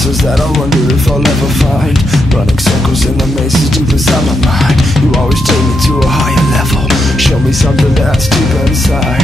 answers that I wonder if I'll ever find. Running circles in the mazes deep inside my mind. You always take me to a higher level. Show me something that's deep inside.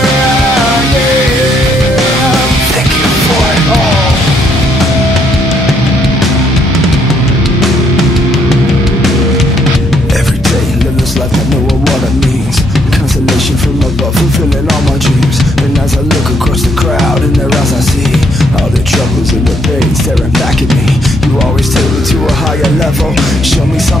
I know what it means. Consolation from above, fulfilling all my dreams. And as I look across the crowd, in their eyes I see All the troubles and the pain staring back at me. You always take me to a higher level. Show me something